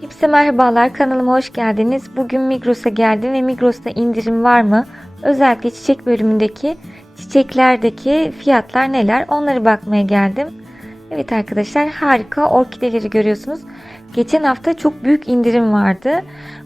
Hepsi merhabalar kanalıma hoş geldiniz. Bugün Migros'a geldim ve Migros'ta indirim var mı? Özellikle çiçek bölümündeki çiçeklerdeki fiyatlar neler? Onları bakmaya geldim. Evet arkadaşlar harika orkideleri görüyorsunuz. Geçen hafta çok büyük indirim vardı.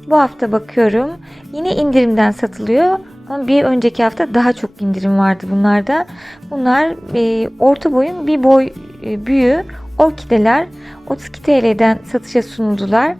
Bu hafta bakıyorum yine indirimden satılıyor. Ama bir önceki hafta daha çok indirim vardı bunlarda. Bunlar e, orta boyun bir boy e, büyüğü orkideler 32 TL'den satışa sunuldular.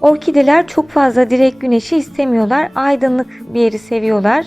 Orkideler çok fazla direkt güneşi istemiyorlar. Aydınlık bir yeri seviyorlar.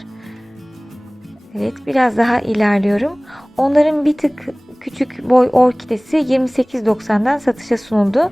Evet biraz daha ilerliyorum. Onların bir tık küçük boy orkidesi 28.90'dan satışa sunuldu.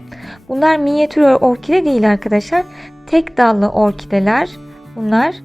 Bunlar minyatür orkide değil arkadaşlar. Tek dallı orkideler bunlar.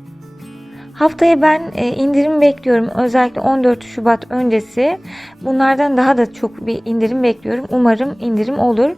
Haftaya ben e, indirim bekliyorum. Özellikle 14 Şubat öncesi. Bunlardan daha da çok bir indirim bekliyorum. Umarım indirim olur.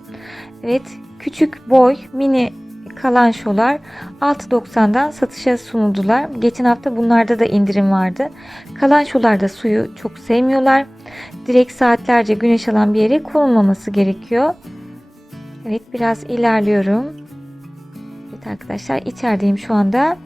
Evet küçük boy mini kalanşolar 6.90'dan satışa sunuldular. Geçen hafta bunlarda da indirim vardı. Kalanşolar da suyu çok sevmiyorlar. Direkt saatlerce güneş alan bir yere konulmaması gerekiyor. Evet biraz ilerliyorum. Evet arkadaşlar içerideyim şu anda.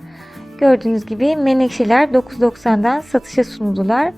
Gördüğünüz gibi menekşeler 9.90'dan satışa sunuldular.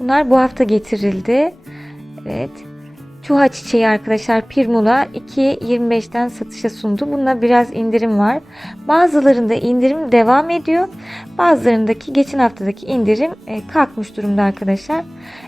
Bunlar bu hafta getirildi. Evet. Çuha çiçeği arkadaşlar Pirmula 2.25'ten satışa sundu. Bunda biraz indirim var. Bazılarında indirim devam ediyor. Bazılarındaki geçen haftadaki indirim e, kalkmış durumda arkadaşlar.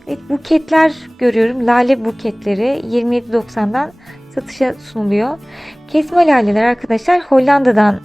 Evet, buketler görüyorum. Lale buketleri 27.90'dan satışa sunuluyor. Kesme laleler arkadaşlar Hollanda'dan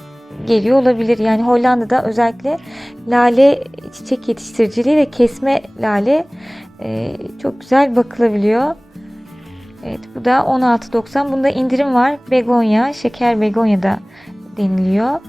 geliyor olabilir. Yani Hollanda'da özellikle lale çiçek yetiştiriciliği ve kesme lale e, çok güzel bakılabiliyor. Evet bu da 16.90. Bunda indirim var. Begonya, şeker begonya da deniliyor.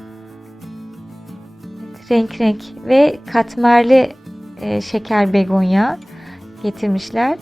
Evet, renk renk ve katmerli e, şeker begonya getirmişler.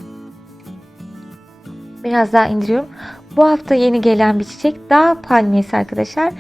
Biraz daha indiriyorum. Bu hafta yeni gelen bir çiçek dağ palmiyesi arkadaşlar.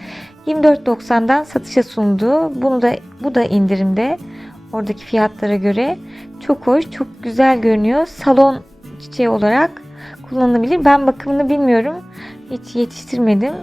24.90'dan satışa sundu. Bunu da bu da indirimde. Oradaki fiyatlara göre çok hoş, çok güzel görünüyor. Salon çiçeği olarak kullanılabilir. Ben bakımını bilmiyorum. Hiç yetiştirmedim.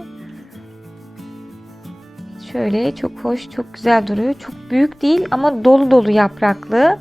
Şöyle çok hoş, çok güzel duruyor. Çok büyük değil ama dolu dolu yapraklı.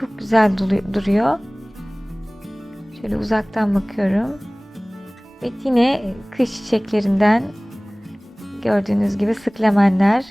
Çok güzel duruyor. Şöyle uzaktan bakıyorum. Evet yine kış çiçeklerinden gördüğünüz gibi sıklemenler.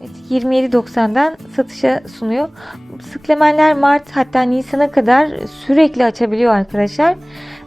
Evet, 27.90'dan satışa sunuyor. Sıklemenler Mart hatta Nisan'a kadar sürekli açabiliyor arkadaşlar.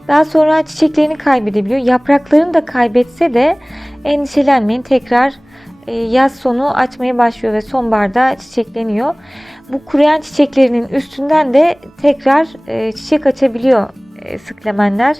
Daha sonra çiçeklerini kaybedebiliyor. Yapraklarını da kaybetse de endişelenmeyin. Tekrar e, yaz sonu açmaya başlıyor ve sonbaharda çiçekleniyor. Bu kuruyan çiçeklerinin üstünden de tekrar e, çiçek açabiliyor sıklemenler.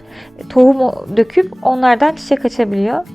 Tohum döküp onlardan çiçek açabiliyor.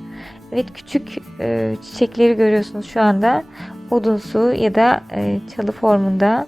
Evet küçük e, çiçekleri görüyorsunuz şu anda. Odunsu ya da e, çalı formunda.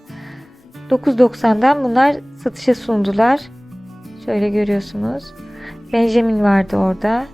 9.90'dan bunlar satışa sundular. Şöyle görüyorsunuz. Benjamin vardı orada.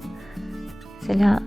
Mesela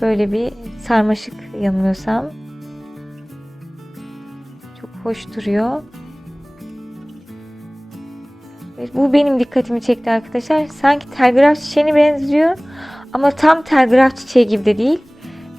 böyle bir sarmaşık yanılmıyorsam. Çok hoş duruyor. Bu benim dikkatimi çekti arkadaşlar. Sanki telgraf çiçeğine benziyor. Ama tam telgraf çiçeği gibi de değil.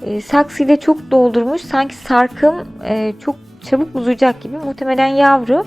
E, saksıyla çok doldurmuş. Sanki sarkım e, çok çabuk uzayacak gibi. Muhtemelen yavru.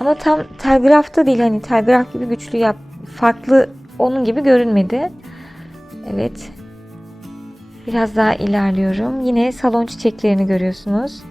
Ama tam telgrafta değil. Hani telgraf gibi güçlü yap. Farklı onun gibi görünmedi. Evet. Biraz daha ilerliyorum. Yine salon çiçeklerini görüyorsunuz.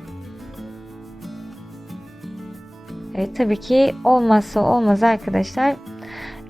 Evet tabii ki olmazsa olmaz arkadaşlar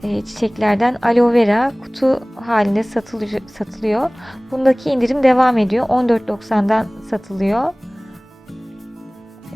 e, çiçeklerden aloe vera kutu halinde satılıyor, satılıyor. Bundaki indirim devam ediyor. 14.90'dan satılıyor.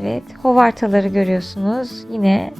Evet, hovartaları görüyorsunuz. Yine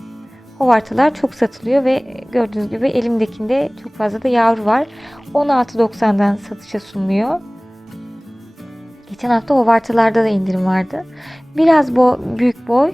hovartalar çok satılıyor ve gördüğünüz gibi elimdekinde çok fazla da yavru var. 16.90'dan satışa sunuluyor. Geçen hafta hovartalarda da indirim vardı. Biraz bu büyük boy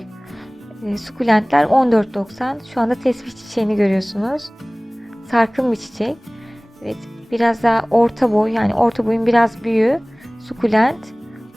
e, sukulentler 14.90. Şu anda tesbih çiçeğini görüyorsunuz sarkın bir çiçek. Evet, biraz daha orta boy yani orta boyun biraz büyüğü. Sukulent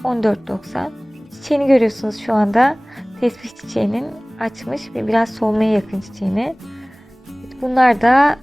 14.90. Çiçeğini görüyorsunuz şu anda. Tesbih çiçeğinin açmış ve biraz solmaya yakın çiçeğini. Evet, bunlar da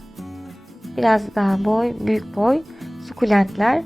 biraz daha boy, büyük boy. sukulentler.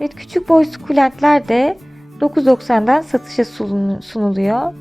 Evet küçük boy sukulentler de 9.90'dan satışa sunul- sunuluyor.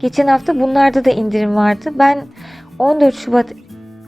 Geçen hafta bunlarda da indirim vardı. Ben 14 Şubat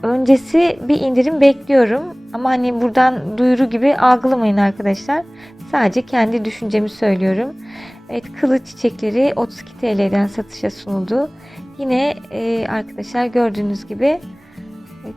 öncesi bir indirim bekliyorum. Ama hani buradan duyuru gibi algılamayın arkadaşlar. Sadece kendi düşüncemi söylüyorum. Evet kılıç çiçekleri 32 TL'den satışa sunuldu. Yine e, arkadaşlar gördüğünüz gibi e,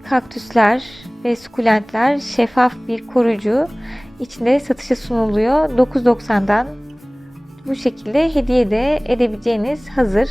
kaktüsler ve sukulentler şeffaf bir koruyucu içinde satışa sunuluyor. 9.90'dan bu şekilde hediye de edebileceğiniz hazır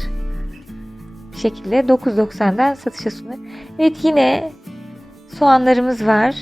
şekilde 9.90'dan satışa sunuluyor. Evet yine soğanlarımız var.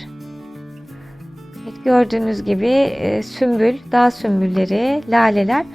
Evet, gördüğünüz gibi e, sümbül, dağ sümbülleri, laleler.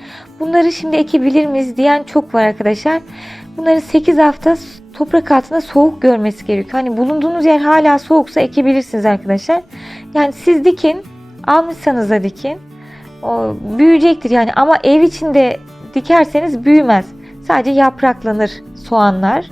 Bunları şimdi ekebilir miyiz diyen çok var arkadaşlar. Bunların 8 hafta toprak altında soğuk görmesi gerekiyor. Hani bulunduğunuz yer hala soğuksa ekebilirsiniz arkadaşlar. Yani siz dikin, almışsanız da dikin. O büyüyecektir yani ama ev içinde dikerseniz büyümez. Sadece yapraklanır soğanlar.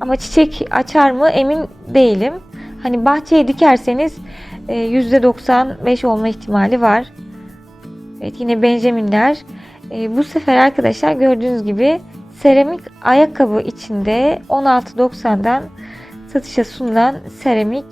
Ama çiçek açar mı emin değilim. Hani bahçeye dikerseniz e, %95 olma ihtimali var. Evet yine benjaminler. E, bu sefer arkadaşlar gördüğünüz gibi seramik ayakkabı içinde 16.90'dan satışa sunulan seramik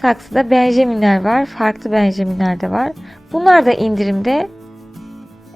saksıda benjaminler var. Farklı benjaminler de var. Bunlar da indirimde.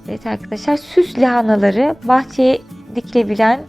Evet arkadaşlar süs lahanaları bahçeye dikilebilen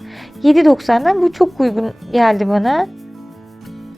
7.90'dan bu çok uygun geldi bana.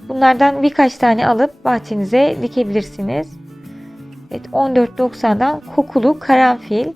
Bunlardan birkaç tane alıp bahçenize dikebilirsiniz. Evet 14.90'dan kokulu karanfil.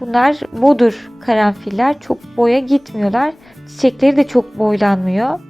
Bunlar bodur karanfiller. Çok boya gitmiyorlar. Çiçekleri de çok boylanmıyor.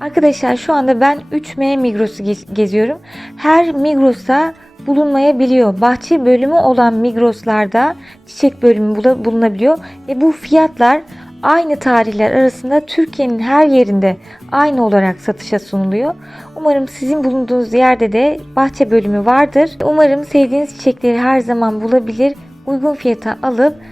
Arkadaşlar şu anda ben 3M Migros'u gez- geziyorum. Her Migros'ta bulunmayabiliyor. Bahçe bölümü olan Migros'larda çiçek bölümü bulunabiliyor. Ve bu fiyatlar aynı tarihler arasında Türkiye'nin her yerinde aynı olarak satışa sunuluyor. Umarım sizin bulunduğunuz yerde de bahçe bölümü vardır. Umarım sevdiğiniz çiçekleri her zaman bulabilir, uygun fiyata alıp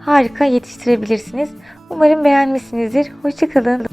harika yetiştirebilirsiniz. Umarım beğenmişsinizdir. Hoşçakalın.